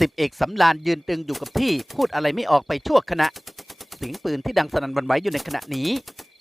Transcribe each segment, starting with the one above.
สิบเอกสำรานยืนตึงอยู่กับที่พูดอะไรไม่ออกไปชั่วขณะเสียงปืนที่ดังสนั่นวันไหวอยู่ในขณะนี้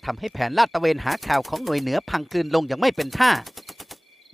ทำให้แผนลาดตระเวนหาข่าวของหน่วยเหนือพังคลืนลงอย่างไม่เป็นท่า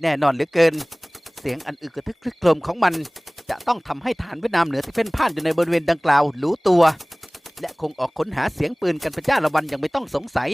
แน่นอนเหลือเกิน เสียงอันอึกระทึกคลึกโครมของมัน จะต้องทำให้ฐานเวียดนามเหนือที่เพ่นพ่านอยู่ในบริเวณดังกล่าวรู้ตัว และคงออกค้นหาเสียงปืนกันเป็นจ้าละวันอย่างไม่ต้องสงสัย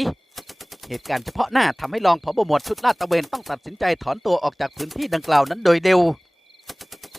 เหตุการณ์เฉพาะหน้าทำให้รองผบหมวดชุดลาดตระเวนต้องตัดสินใจถอนตัวออกจากพื้นที่ดังกล่าวนั้นโดยเร็ว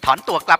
ถอนตัวกลับ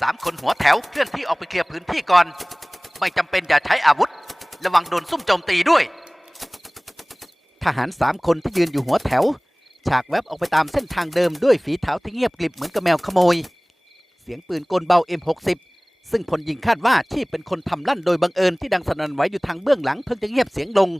สามคนหัวแถวเคลื่อนที่ออกไปเคลียร์พื้นที่ก่อน ไม่จำเป็นอย่าใช้อาวุธ ระวังโดนซุ่มโจมตีด้วย ทหารสามคนที่ยืนอยู่หัวแถว ฉากแวบออกไปตามเส้นทางเดิมด้วยฝีเท้าที่เงียบกริบเหมือนกับแมวขโมย เสียงปืนกลเบา M60 ซึ่งพลยิงคาดว่าชีพเป็นคนทำลั่นโดยบังเอิญที่ดังสนั่นไหวอยู่ทางเบื้องหลังเพิ่งจะเงียบเสียงลง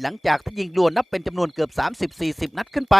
หลังจากที่ยิงรัวนับเป็นจำนวนเกือบ 30-40 นัดขึ้นไป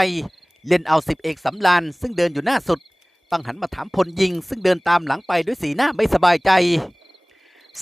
เล่นเอาสิบเอกสำรานซึ่งเดินอยู่หน้าสุด ต้องหันมาถามพลยิง ซึ่งเดินตามหลังไปด้วยสีหน้าไม่สบายใจ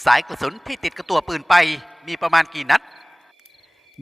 สายกระสุนที่ติดกับตัวปืนไปมีประมาณกี่นัด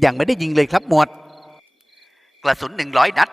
ยังไม่ได้ยิงเลยครับหมวด กระสุน100นัด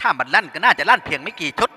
ถ้ามันลั่นก็น่าจะลั่นเพียงไม่กี่ชุด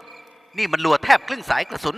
นี่มันรัวแทบครึ่งสายกระสุน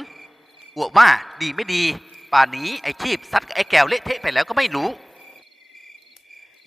อวว่าดีไม่ดี ป่านนี้ไอ้ชีพซัดกับไอ้แก้วเละเทะไปแล้วก็ไม่รู้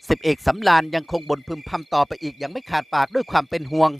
สิบเอกสำรานยังคงบ่นพึมพำต่อไปอีกอย่างไม่ขาดปากด้วยความเป็นห่วง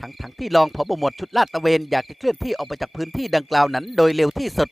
ทั้งทั้งที่รองผบหมวดชุดลาดตระเวนอยากจะเคลื่อนที่ออกไปจากพื้นที่ดังกล่าวนั้น โดยเร็วที่สุด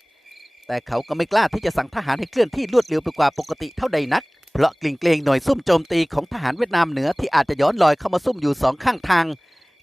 แต่เขาก็ไม่กล้าที่จะสั่งทหารให้เคลื่อนที่รวดเร็วไปกว่าปกติเท่าใดนัก เพราะกลิ่งเกรงหน่วยซุ่มโจมตีของทหารเวียดนามเหนือที่อาจจะย้อนลอยเข้ามาซุ่มอยู่สองข้างทาง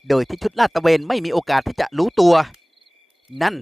โดยที่ชุดลาดตระเวนไม่มีโอกาสที่จะรู้ตัว นั่น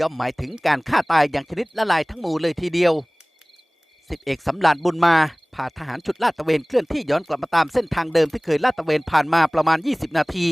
ย่อมหมายถึงการฆ่าตายอย่างชนิดละลายทั้งหมู่เลยทีเดียวสิบเอกสำรานบุญมาพาทหารชุดลาดตระเวนเคลื่อนที่ย้อนกลับมาตามเส้นทางเดิมที่เคยลาดตระเวนผ่านมาประมาณ 20 นาที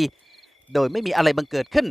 โดยไม่มีอะไรบังเกิดขึ้น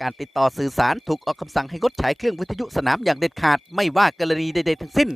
การติดต่อสื่อสารถูกออกคำสั่งให้งดใช้เครื่องวิทยุสนามอย่างเด็ดขาดไม่ว่ากรณีใดๆทั้งสิ้น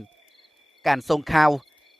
การส่งข่าว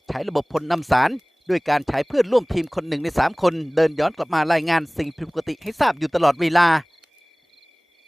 ใช้ระบบพลนำสารด้วยการใช้เพื่อนร่วมทีมคนหนึ่งใน 3 คน เดินย้อนกลับมารายงานสิ่งผิดปกติให้ทราบอยู่ตลอดเวลา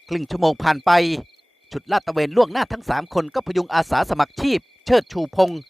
ครึ่งชั่วโมงผ่านไป ชุดลาดตระเวนล่วงหน้าทั้ง 3 คนก็พยุงอาสาสมัครชีพ เชิดชูพงศ์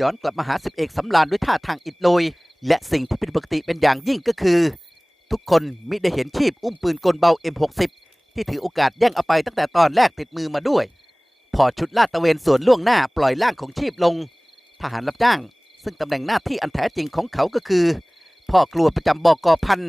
ย้อนกลับมาหาสิบเอกสำรานด้วยท่าทางอิดโรยและสิ่งที่ผิดปกติเป็นอย่างยิ่งก็คือ ทุกคนมิได้เห็นชีพอุ้มปืนกลเบา M60 ที่ถือโอกาสแย่งเอาไปตั้งแต่ตอนแรกติดมือมาด้วย พอชุดลาดตระเวนส่วนล่วงหน้าปล่อยร่างของชีพลง ทหารรับจ้าง ซึ่งตำแหน่งหน้าที่อันแท้จริงของเขาก็คือพ่อกลัวประจำบกพัน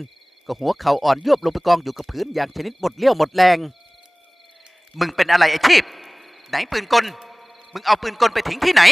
ก็หัวเข่าอ่อนยวบลงไปกองอยู่กับพื้นอย่างชนิดหมดเลี้ยวหมดแรง มึงเป็นอะไรไอชีพ ไหนปืนกล มึงเอาปืนกลไปทิ้งที่ไหน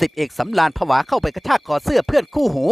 สิบเอกสำรานผวาเข้าไปกระชากคอเสื้อเพื่อนคู่หู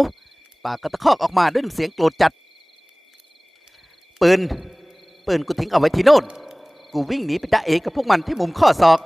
ปากกระตะคอกออกมาด้วยน้ำเสียงโกรธจัด ปืน ปืนกูทิ้งเอาไว้ที่โน่น กูวิ่งหนีไปจ้าเอกกับพวกมันที่มุมข้อศอก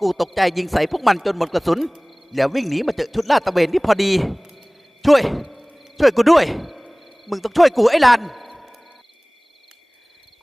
กูตกใจยิงใส่พวกมันจนหมดกระสุน แล้ววิ่งหนีมาเจอชุดลาดตะเวนที่พอดี ช่วย ช่วยกูด้วย มึงต้องช่วยกูไอ้ลาน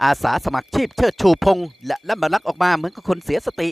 อาสาสมัครชีพเชิดชูพงและละมาลักออกมาเหมือนกับคนเสียสติ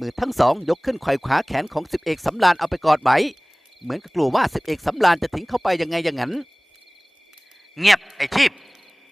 มือทั้งสองยกขึ้นไขว่ขวาแขนของสิบเอกสำรานเอาไปกอดไว้ เหมือนกับกลัวว่าสิบเอกสำรานจะทิ้งเข้าไปยังไงอย่างนั้น เงียบไอ้ชีพ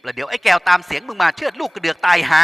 ประเดี๋ยวไอ้แก้วตามเสียงมึงมาเชือดลูกกระเดือกตายหา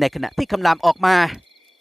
ในขณะที่คำรามออกมา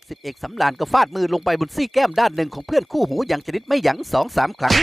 สิบเอกสำรานก็ฟาดมือลงไปบนซี่แก้มด้านหนึ่งของเพื่อนคู่หูอย่างชนิดไม่หยั้งสองสามครั้ง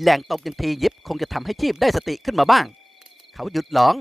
แหล่งตบอย่างทียิบคงจะทำให้ชีพได้สติขึ้นมาบ้าง เขาหยุดหลอง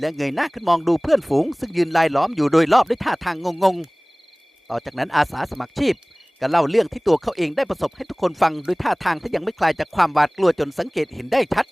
และเงยหน้าขึ้นมองดูเพื่อนฝูง ซึ่งยืนลายล้อมอยู่โดยรอบด้วยท่าทางงงๆ ต่อจากนั้นอาสาสมัครชีพ ก็เล่าเรื่องที่ตัวเขาเองได้ประสบให้ทุกคนฟังโดยท่าทางที่ยังไม่คลายจากความหวาดกลัวจนสังเกตเห็นได้ชัด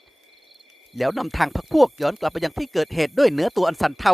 แล้วนำทางพักพวกย้อนกลับไปยังที่เกิดเหตุด้วยเนื้อตัวอันสั่นเทา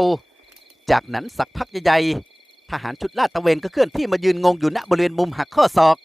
จากนั้นสักพักใหญ่ๆทหารชุดลาดตระเวนก็เคลื่อนที่มายืนงงอยู่ณบริเวณมุมหักข้อศอก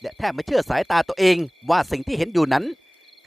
และแทบไม่เชื่อสายตาตัวเองว่าสิ่งที่เห็นอยู่นั้น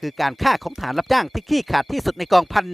คือการฆ่าของฐานรับจ้างที่ขี้ขาดที่สุดในกองพัน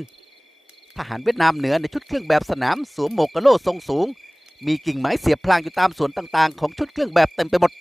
ทหารเวียดนามเหนือในชุดเครื่องแบบสนามสวมหมวกกะโหลทรงสูง มีกิ่งไม้เสียบพลางอยู่ตามสวนต่างๆ ของชุดเครื่องแบบเต็มไปหมด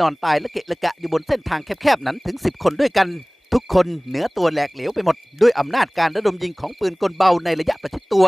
นอนตายและเกะระกะอยู่บนเส้นทางแคบๆนั้นถึง 10 คนด้วยกัน ทุกคนเหนือตัวแหลกเหลวไปหมด ด้วยอำนาจการระดมยิงของปืนกลเบาในระยะประชิดตัว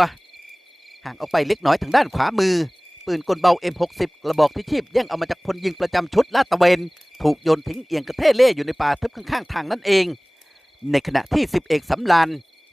ห่างออกไปเล็กน้อยทางด้านขวามือ ปืนกลเบา M60 กระบอกที่ชีพแย่งเอามาจากพลยิงประจำชุดลาดตระเวน ถูกโยนทิ้งเอียงกระเทเล่อยู่ในป่าทึบข้างๆทางนั่นเอง ในขณะที่สิบเอกสำราน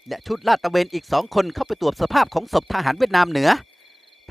และชุดลาดตระเวนอีกสองคนเข้าไปตรวจสภาพของศพทหารเวียดนามเหนือ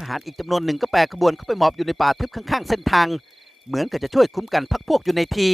ทหารอีกจำนวนหนึ่งก็แปรขบวนเข้าไปหมอบอยู่ในป่าทึบข้างๆเส้นทาง เหมือนกับจะช่วยคุ้มกันพักพวกอยู่ในที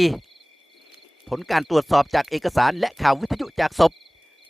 ผลการตรวจสอบจากเอกสารและข่าววิทยุจากศพ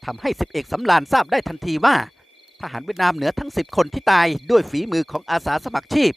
ทำให้สิบเอกสำรานทราบได้ทันทีว่า ทหารเวียดนามเหนือทั้ง 10 คนที่ตายด้วยฝีมือของอาสาสมัครชีพ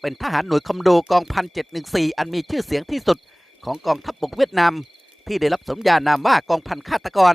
เป็นทหารหน่วยคอมโดกองพัน714อันมีชื่อเสียงที่สุดของกองทัพบบกเวียดนาม ที่ได้รับสมญานามว่ากองพันฆาตกร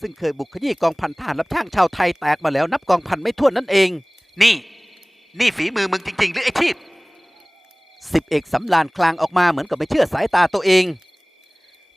ซึ่งเคยบุกขยี้กองพันทหารรับจ้างชาวไทยแตกมาแล้วนับกองพันไม่ถ้วนนั่นเอง นี่ นี่ฝีมือมึงจริง ๆ หรือไอ้ชีพสิบเอกสำลานคลางออกมาเหมือนกับไม่เชื่อสายตาตัวเอง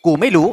กูไม่รู้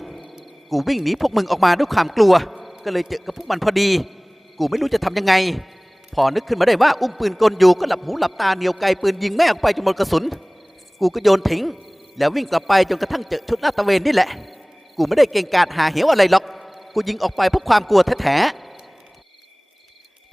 กูวิ่งหนีพวกมึงออกมาด้วยความกลัว ก็เลยเจอกับพวกมันพอดี กูไม่รู้จะทำยังไง พอนึกขึ้นมาได้ว่าอุ้มปืนกลอยู่ก็หลับหูหลับตาเหนียวไกลปืนยิงแม่ออกไปจนหมดกระสุน กูก็โยนทิ้ง แล้ววิ่งกลับไปจนกระทั่งเจอชุดลาดตระเวนนี่แหละ กูไม่ได้เก่งกาจหาเหวอะไรหรอก กูยิงออกไปเพราะความกลัวแท้ๆ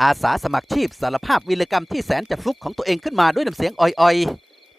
อาสาสมัครชีพสารภาพวีรกรรมที่แสนจะฟลุกของตัวเองขึ้นมาด้วยน้ำเสียงอ่อย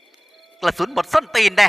ๆ กระสุนหมดส้นตีนแน่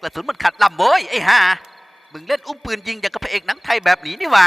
กระสุนมันขัดลำโบยไอ้ห่ามึงเล่นอุ้มปืนยิงอย่างกับพระเอกหนังไทยแบบนี้นี่ว่า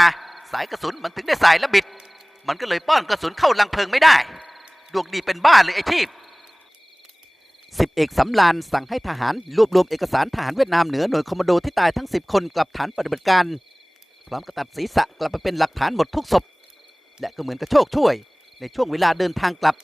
สายกระสุนมันถึงได้สายและบิด มันก็เลยป้อนกระสุนเข้าลังเพลิงไม่ได้ ดวงดีเป็นบ้าเลยไอ้ชีพสิบเอกสำลานสั่งให้ทหารรวบรวมเอกสารทหารเวียดนามเหนือหน่วยคอมมานโดที่ตายทั้ง 10 คนกลับฐานปฏิบัติการ พร้อมกระตัดศีรษะกลับไปเป็นหลักฐานหมดทุกศพ และก็เหมือนกระโชคช่วย ในช่วงเวลาเดินทางกลับ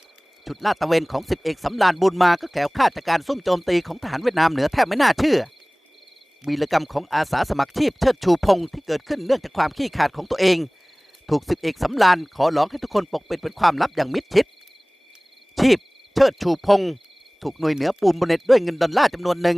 จุดลาดตะเวนของสิบเอกสำลานบุญมาก็แขวคลาดจากการซุ่มโจมตีของทหารเวียดนามเหนือแทบไม่น่าเชื่อวีรกรรมของอาสาสมัครชีพเชิดชูพงศ์ที่เกิดขึ้นเนื่องจากความขี้ขาดของตัวเอง ถูกสิบเอกสำลานขอร้องให้ทุกคนปกปิดเป็นความลับอย่างมิดชิด ชีพเชิดชูพงศ์ถูกหน่วยเหนือปูนบนเน็ตด้วยเงินดอลลาร์จำนวนหนึ่ง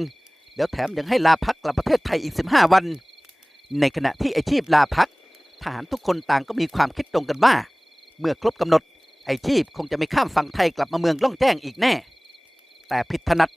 แล้วแถมยังให้ลาพักกลับประเทศไทยอีก 15 วัน ในขณะที่ไอชีพลาพักทหารทุกคนต่างก็มีความคิดตรงกันว่า เมื่อครบกำหนด ไอชีพคงจะไม่ข้ามฝั่งไทยกลับมาเมืองล่องแจ้งอีกแน่ แต่ผิดถนัด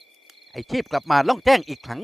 ไอชีพกลับมาล่องแจ้งอีกครั้ง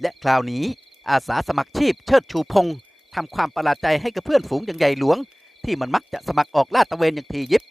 และคราวนี้อาสาสมัครชีพเชิดชูพงศ์ทำความประหลาดใจให้กับเพื่อนฝูงอย่างใหญ่หลวง ที่มันมักจะสมัครออกลาดตระเวนอย่างทียิบ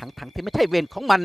ทั้งๆที่ไม่ใช่เวรของมัน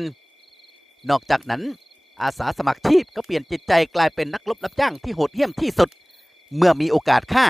นอกจากนั้น อาสาสมัครชีพก็เปลี่ยนจิตใจกลายเป็นนักรบรับจ้างที่โหดเหี้ยมที่สุด เมื่อมีโอกาสฆ่า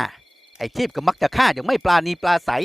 ไอชีพก็มักจะฆ่าอย่างไม่ปราณีปราศัย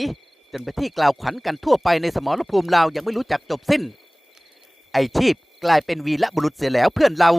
จนไปที่กล่าวขวัญกันทั่วไปในสมรภูมิเรายังไม่รู้จักจบสิ้น ไอชีพกลายเป็นวีละบุรุษเสียแล้วเพื่อนเรา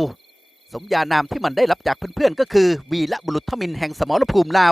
สมญานามที่มันได้รับจากเพื่อนๆก็คือ วีละบุรุษทมินแห่งสมรภูมิลา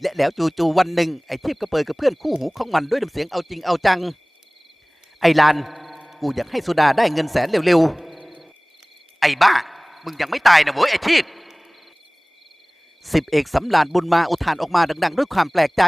และแล้วจู่ๆวันหนึ่งไอ้ทีพก็เปิดกับเพื่อนคู่หูของมันด้วยน้ำเสียงเอาจริงเอาจัง ไอ้ลานกูอยากให้สุดาได้เงินแสนเร็วๆ ไอ้บ้า มึงยังไม่ตายนะเว้ยไอ้ทีพสิบเอกสำลานบุญมาอุทานออกมาดัง ๆ ด้วยความแปลกใจ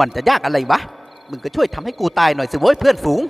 มันจะยากอะไรวะ มึงก็ช่วยทำให้กูตายหน่อยสิเว้ยเพื่อนฝูง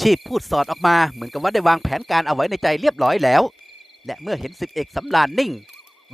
ชีพพูดสอดออกมาเหมือนกับว่าได้วางแผนการเอาไว้ในใจเรียบร้อยแล้ว และเมื่อเห็นสิบเอกสำลานนิ่ง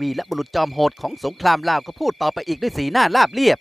วีและบุรุษจอมโหดของสงครามลาวก็พูดต่อไปอีกด้วยสีหน้าราบเรียบ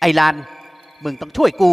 ไอลาน มึงต้องช่วยกู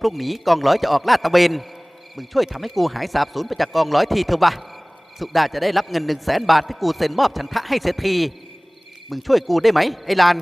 พรุ่งนี้กองร้อยจะออกลาดตะเวน มึงช่วยทำให้กูหายสาบสูญไปจากกองร้อยทีเถอะวะ สุดาจะได้รับเงินหนึ่งแสนบาทที่กูเซ็นมอบฉันทะให้เสียที มึงช่วยกูได้ไหมไอลาน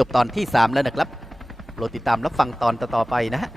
จบตอนที่ 3 แล้วนะครับโปรดติดตามรับฟังตอนต่อๆไปนะฮะ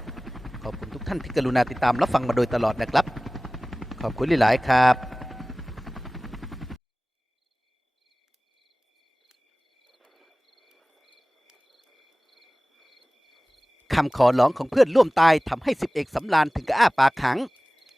ขอบคุณทุกท่านที่กรุณาติดตามรับฟังมาโดยตลอดนะครับ ขอบคุณหลายๆครับคำขอร้องของเพื่อนร่วมตายทำให้สิบเอกสำรานถึงกับอ้าปากขัง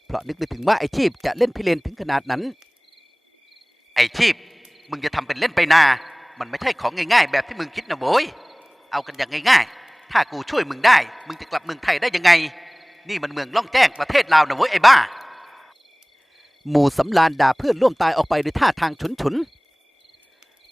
เพราะนึกไปถึงว่าไอชีพจะเล่นพิเรนถึงขนาดนั้น ไอชีพมึงจะทำเป็นเล่นไปนา มันไม่ใช่ของง่ายๆ แบบที่มึงคิดนะโว้ยเอากันอย่างง่ายๆ ถ้ากูช่วยมึงได้ มึงจะกลับเมืองไทยได้ยังไง นี่มันเมืองล่องแจ้งประเทศลาวนะเว้ยไอ้บ้า หมู่สำรานด่าเพื่อนร่วมตายออกไปด้วยท่าทางฉุนฉุน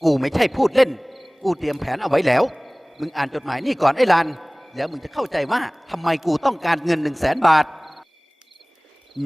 กูไม่ใช่พูดเล่น กูเตรียมแผนเอาไว้แล้ว มึงอ่านจดหมายนี่ก่อนไอ้ลาน แล้วมึงจะเข้าใจว่าทำไมกูต้องการเงินหนึ่งแสนบาท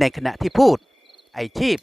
ในขณะที่พูด ไอ้ชีพ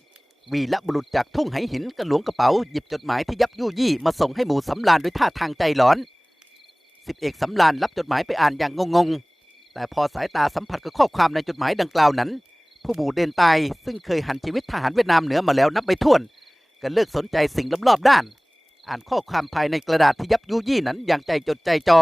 วีละบุรุษจากทุ่งไหหินกระหลวงกระเป๋า หยิบจดหมายที่ยับยุยี่มาส่งให้หมู่สำรานด้วยท่าทางใจหลอน สิบเอกสำรานรับจดหมายไปอ่านอย่างงงๆ แต่พอสายตาสัมผัสกับข้อความในจดหมายดังกล่าวนั้น ผู้บูเดนตายซึ่งเคยหันชีวิตทหารเวียดนามเหนือมาแล้วนับไม่ถ้วน ก็เลิกสนใจสิ่งรอบๆด้าน อ่านข้อความภายในกระดาษที่ยับยุยี่นั้น อย่างใจจดใจจอ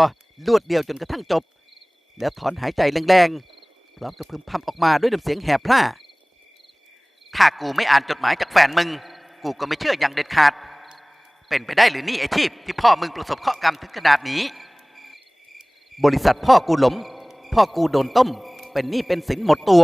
รวดเดียวจนกระทั่งจบ แล้วถอนหายใจแรงๆพร้อมกับพึมพำออกมาด้วยน้ำเสียงแหบพร่า ถ้ากูไม่อ่านจดหมายจากแฟนมึง กูก็ไม่เชื่ออย่างเด็ดขาด เป็นไปได้หรือนี่ไอชีพที่พ่อมึงประสบเคราะห์กรรมถึงขนาดนี้ บริษัทพ่อกูหลม พ่อกูโดนต้ม เป็นหนี้เป็นสินหมดตัว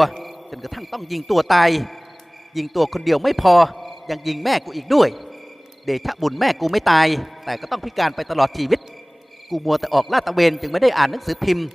จนกระทั่งต้องยิงตัวตาย ยิงตัวคนเดียวไม่พอ ยังยิงแม่กูอีกด้วย เดชะบุญแม่กูไม่ตาย แต่ก็ต้องพิการไปตลอดชีวิต กูมัวแต่ออกลาดตะเวนจึงไม่ได้อ่านหนังสือพิมพ์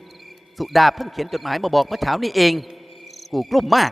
สุดาเพิ่งเขียนจดหมายมาบอกเมื่อเช้านี้เอง กูกลุ้มมาก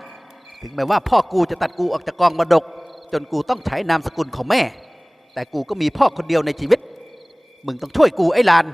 ถึงแม้ว่าพ่อกูจะตัดกูออกจากกองมรดก จนกูต้องใช้นามสกุลของแม่ แต่กูก็มีพ่อคนเดียวในชีวิต มึงต้องช่วยกูไอ้ลาน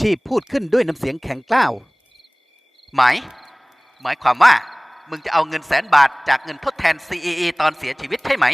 ชีพพูดขึ้นด้วยน้ำเสียงแข็งกล้าว หมาย หมายความว่า มึงจะเอาเงินแสนบาทจากเงินทดแทน CAA ตอนเสียชีวิตใช่ไหม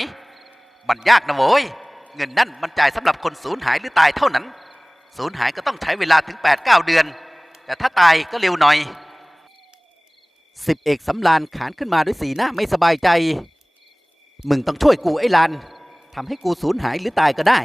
มันยากนะโว้ย เงินนั่นมันจ่ายสำหรับคนสูญหายหรือตายเท่านั้น สูญหายก็ต้องใช้เวลาถึง 8-9 เดือน แต่ถ้าตายก็เร็วหน่อย สิบเอกสำรานขานขึ้นมาด้วยสีหน้าไม่สบายใจ มึงต้องช่วยกูไอ้ลานทำให้กูสูญหายหรือตายก็ได้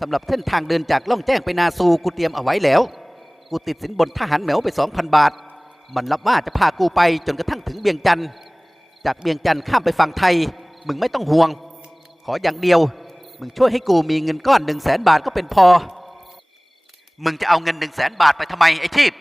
สำหรับเส้นทางเดินจากล่องแจ้งไปนาซูกูเตรียมเอาไว้แล้ว กูติดสินบนทหารแหมวไปสองพันบาท มันรับว่าจะพากูไปจนกระทั่งถึงเบียงจันทร์จากเบียงจันทร์ข้ามไปฝั่งไทย มึงไม่ต้องห่วง ขออย่างเดียว มึงช่วยให้กูมีเงินก้อนหนึ่งแสนบาทก็เป็นพอ มึงจะเอาเงินหนึ่งแสนบาทไปทำไมไอ้ชีพ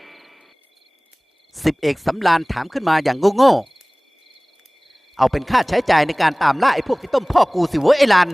สิบเอกสำรานถามขึ้นมาอย่างโง่ๆเอาเป็นค่าใช้จ่ายในการตามล่าไอ้พวกที่ต้มพ่อกูสิเว้ยไอ้ลาน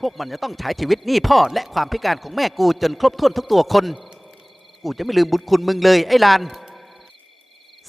พวกมันจะต้องใช้ชีวิตหนี้พ่อและความพิการของแม่กูจนครบถ้วนทุกตัวคน กูจะไม่ลืมบุญคุณมึงเลยไอ้ลาน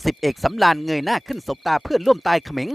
สิบเอกสำรานเงยหน้าขึ้นสบตาเพื่อนร่วมตายเขม็ง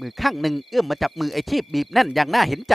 มือข้างหนึ่งเอื้อมมาจับมือไอ้ชีพบีบแน่นอย่างน่าเห็นใจ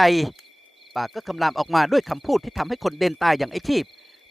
ปากก็คำรามออกมาด้วยคำพูดที่ทำให้คนเดินตายอย่างไอ้ชีพ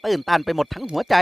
ตื่นตันไปหมดทั้งหัวใจ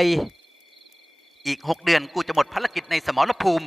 อีกหกเดือนกูจะหมดภารกิจในสมรภูมิ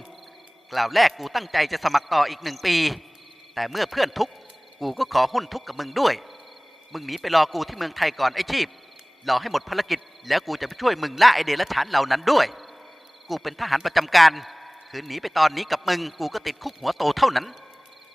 กล่าวแรกกูตั้งใจจะสมัครต่ออีกหนึ่งปี แต่เมื่อเพื่อนทุกกูก็ขอหุ้นทุกกับมึงด้วย มึงหนีไปรอกูที่เมืองไทยก่อนไอ้ชีพ รอให้หมดภารกิจ แล้วกูจะไปช่วยมึงล่าไอเดรัจฉานเหล่านั้นด้วย กูเป็นทหารประจำการ คืนหนีไปตอนนี้กับมึงกูก็ติดคุกหัวโตเท่านั้น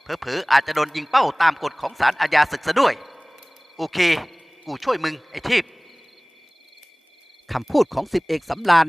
เผลอๆอาจจะโดนยิงเป้าตามกฎของศาลอาญาศึกซะด้วย โอเค กูช่วยมึงไอ้ชีพคำพูดของสิบเอกสำราน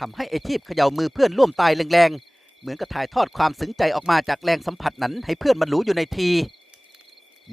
ทำให้ไอ้ชีพเขย่ามือเพื่อนร่วมตายแรงๆ เหมือนกับถ่ายทอดความซึ้งใจออกมาจากแรงสัมผัสนั้น ให้เพื่อนมันรู้อยู่ในที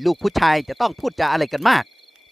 ลูกผู้ชายจะต้องพูดจาอะไรกันมาก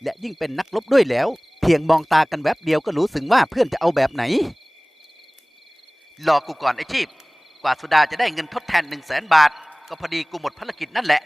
และยิ่งเป็นนักรบด้วยแล้ว เพียงมองตากันแวบเดียวก็รู้สึงว่าเพื่อนจะเอาแบบไหนรอกูก่อนไอชีพ กว่าสุดาจะได้เงินทดแทนหนึ่งแสนบาท ก็พอดีกูหมดภารกิจนั่นแหละ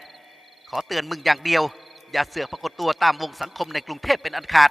ขอเตือนมึงอย่างเดียว อย่าเสือกปรากฏตัวตามวงสังคมในกรุงเทพเป็นอันขาด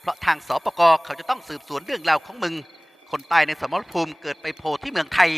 เพราะทางสปกเขาจะต้องสืบสวนเรื่องราวของมึง คนตายในสมรภูมิเกิดไปโผล่ที่เมืองไทย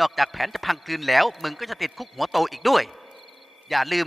นอกจากแผนจะพังคืนแล้ว มึงก็จะติดคุกหัวโตอีกด้วย อย่าลืม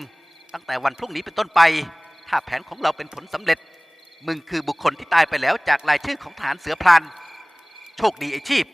ตั้งแต่วันพรุ่งนี้เป็นต้นไป ถ้าแผนของเราเป็นผลสำเร็จ มึงคือบุคคลที่ตายไปแล้วจากรายชื่อของทหารเสือพรานโชคดีไอชีพ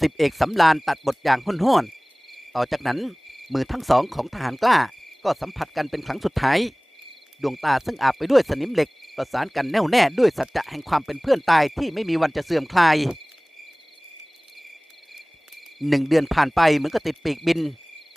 สิบเอกสำรานตัดบทอย่างห้นห้นต่อจากนั้นมือทั้งสองของทหารกล้าก็สัมผัสกันเป็นครั้งสุดท้าย ดวงตาซึ่งอาบไปด้วยสนิมเหล็ก ประสานกันแน่วแน่ด้วยสัจจะแห่งความเป็นเพื่อนตายที่ไม่มีวันจะเสื่อมคลายหนึ่งเดือนผ่านไปเหมือนก็ติดปีกบิน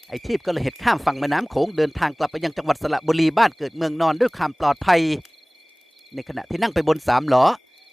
ไอ้ทีพก็เลยเหตุข้ามฝั่งแม่น้ำโขงเดินทางกลับไปยังจังหวัดสระบุรีบ้านเกิดเมืองนอนด้วยความปลอดภัย ในขณะที่นั่งไปบนสามล้อ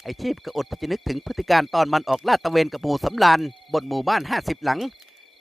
ไอ้ชีพก็อดที่จะนึกถึงพฤติการตอนมันออกลาดตระเวนกับหมู่สำรานบนหมู่บ้าน 50 หลัง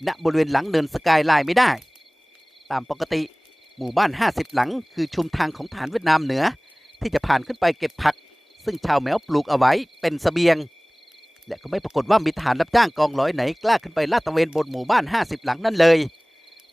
ณบริเวณหลังเนินสกายไลน์ไม่ได้ ตามปกติหมู่บ้าน 50 หลัง คือชุมทางของฐานเวียดนามเหนือ ที่จะผ่านขึ้นไปเก็บผัก ซึ่งชาวแมวปลูกเอาไว้เป็นเสบียง และก็ไม่ปรากฏว่ามีทหารรับจ้างกองร้อยไหนกล้าขึ้นไปลาดตระเวนบนหมู่บ้าน 50 หลังนั่นเลย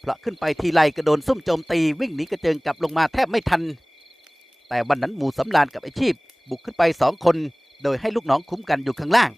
เพราะขึ้นไปทีไรก็โดนซุ่มโจมตีวิ่งหนีกระเจิงกลับลงมาแทบไม่ทัน แต่วันนั้นหมู่สำรานกับไอชีพ บุกขึ้นไปสองคน โดยให้ลูกน้องคุ้มกันอยู่ข้างล่าง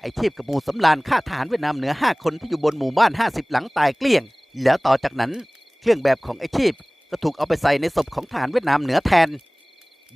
ไอชีพกับหมู่สำรานฆ่าทหารเวียดนามเหนือห้าคนที่อยู่บนหมู่บ้าน 50 หลังตายเกลี้ยง แล้วต่อจากนั้นเครื่องแบบของไอชีพก็ถูกเอาไปใส่ในศพของทหารเวียดนามเหนือแทน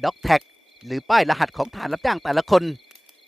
ด็อกแท็กหรือป้ายรหัสของทหารรับจ้างแต่ละคน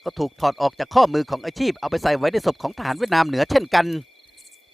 ก็ถูกถอดออกจากข้อมือของไอชีพเอาไปใส่ไว้ในศพของทหารเวียดนามเหนือเช่นกัน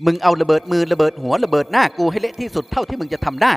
มึงเอาระเบิดมือระเบิดหัวระเบิดหน้ากูให้เละที่สุดเท่าที่มึงจะทำได้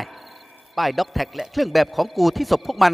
ป้ายด็อกแท็กและเครื่องแบบของกูที่ศพพวกมัน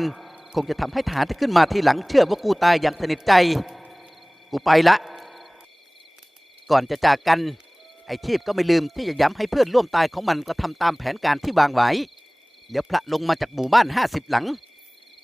คงจะทำให้ทหารที่ขึ้นมาทีหลังเชื่อว่ากูตายอย่างสนิทใจ กูไปละ ก่อนจะจากกันไอ้ชีพก็ไม่ลืมที่จะย้ำให้เพื่อนร่วมตายของมันก็ทำตามแผนการที่วางไว้ เดี๋ยวพระลงมาจากหมู่บ้าน 50 หลัง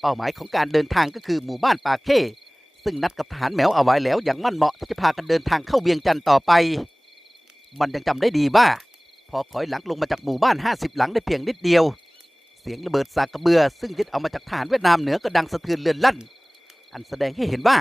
เป้าหมายของการเดินทางก็คือหมู่บ้านปาเข้ซึ่งนัดกับทหารแมวเอาไว้แล้วอย่างมั่นเหมาะที่จะพากันเดินทางเข้าเวียงจันทร์ต่อไป มันยังจำได้ดีว่า พอถอยหลังลงมาจากหมู่บ้าน 50 หลังได้เพียงนิดเดียว เสียงระเบิดสากกระเบือ ซึ่งยึดเอามาจากทหารเวียดนามเหนือก็ดังสะเทือนเลือนลั่น อันแสดงให้เห็นว่า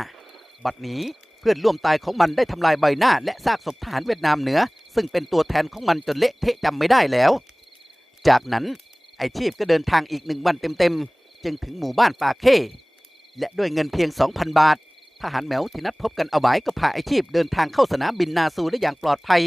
บัดนี้เพื่อนร่วมตายของมันได้ทำลายใบหน้า และซากศพทหารเวียดนามเหนือ ซึ่งเป็นตัวแทนของมันจนเละเทะจำไม่ได้แล้ว จากนั้นไอชีพก็เดินทางอีกหนึ่งวันเต็มๆ จึงถึงหมู่บ้านป่าเข้ และด้วยเงินเพียง 2,000 บาท ทหารแหมวที่นัดพบกันเอาไว้ก็พาไอชีพเดินทางเข้าสนามบินนาซูได้อย่างปลอดภัย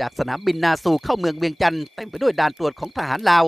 จากสนามบินนาซูเข้าเมืองเวียงจันทร์เต็มไปด้วยด่านตรวจของทหารลาว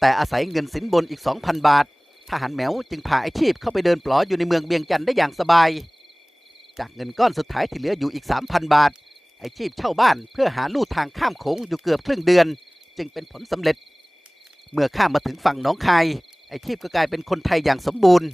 แต่อาศัยเงินสินบนอีก 2,000 บาท ทหารแหมวจึงพาไอชีพเข้าไปเดินปลออยู่ในเมืองเวียงจันทร์ได้อย่างสบาย จากเงินก้อนสุดท้ายที่เหลืออยู่อีก 3,000 บาทไอชีพเช่าบ้านเพื่อหาลู่ทางข้ามโขงอยู่เกือบครึ่งเดือน จึงเป็นผลสำเร็จ เมื่อข้ามมาถึงฝั่งหนองคาย ไอ้ชีพก็กลายเป็นคนไทยอย่างสมบูรณ์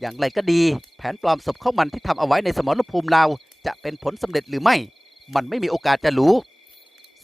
อย่างไรก็ดี แผนปลอมศพของมันที่ทำเอาไว้ในสมรภูมิลาจะเป็นผลสำเร็จหรือไม่ มันไม่มีโอกาสจะรู้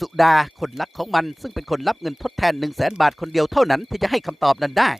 สุดาคนรักของมันซึ่งเป็นคนรับเงินทดแทน1 0 0 0 0แสนบาทคนเดียวเท่านั้นที่จะให้คำตอบนั้นได้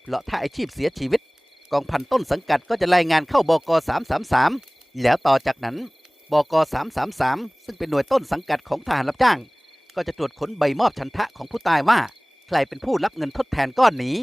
เพราะถ้าไอชีพเสียชีวิต กองพันต้นสังกัดก็จะรายงานเข้าบก333 แล้วต่อจากนั้นบก333 ซึ่งเป็นหน่วยต้นสังกัดของทหารรับจ้าง ก็จะตรวจค้นใบมอบชันทะของผู้ตายว่า รเป็นผู้รับเงินทดแทนก้อนนี้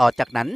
ต่อจากนั้น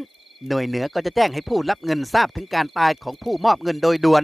หน่วยเหนือก็จะแจ้งให้ผู้รับเงินทราบถึงการตายของผู้มอบเงินโดยด่วน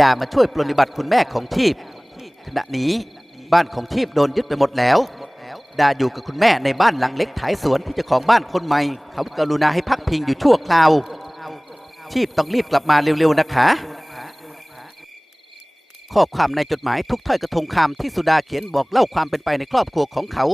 ดามาช่วยปรนนิบัติคุณแม่ของทีพขณะนี้บ้านของทีพโดนยึดไปหมดแล้ว ดาอยู่กับคุณแม่ในบ้านหลังเล็กถ่ายสวนที่เจ้าของบ้านคนใหม่ เขากรุณาให้พักพิงอยู่ชั่วคราว ทีพต้องรีบกลับมาเร็วๆนะคะ ข้อความในจดหมายทุกถ้อยกระทงคำที่สุดาเขียนบอกเล่าความเป็นไปในครอบครัวของเขา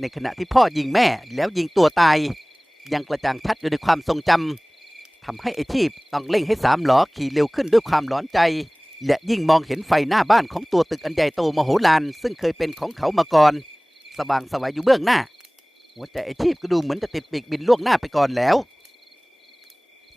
ในขณะที่พ่อยิงแม่แล้วยิงตัวตาย ยังกระจ่างชัดอยู่ในความทรงจำทำให้ไอทีพต้องเร่งให้สามล้อขี่เร็วขึ้นด้วยความร้อนใจ และยิ่งมองเห็นไฟหน้าบ้านของตัวตึกอันใหญ่โตมโหฬารซึ่งเคยเป็นของเขามาก่อน สว่างสวัยอยู่เบื้องหน้า หัวใจไอชีพก็ดูเหมือนจะติดปีกบินล่วงหน้าไปก่อนแล้ว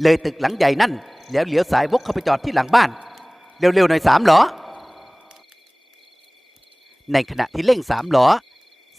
เลยตึกหลังใหญ่นั่น แล้วเหลียวสายวกเข้าไปจอดที่หลังบ้าน เร็วๆหน่อยสามล้อในขณะที่เร่งสามล้อ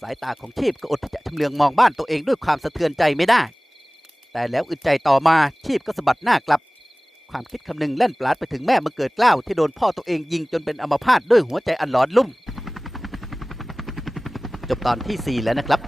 สายตาของชีพก็อดที่จะชำเลืองมองบ้านตัวเองด้วยความสะเทือนใจไม่ได้ แต่แล้วอึดใจต่อมาชีพก็สะบัดหน้ากลับ ความคิดคำนึงแล่นปลาดไปถึงแม่มาเกิดเกล้าวที่โดนพ่อตัวเองยิงจนเป็นอัมพาตด้วยหัวใจอันหลอนลุ่ม จบตอนที่ 4 แล้วนะครับ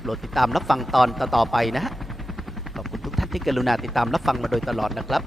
โปรดติดตามรับฟังตอนต่อๆไปนะฮะขอบคุณทุกท่านที่กรุณาติดตามรับฟังมาโดยตลอดนะครับ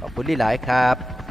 ขอบคุณที่หลายครับ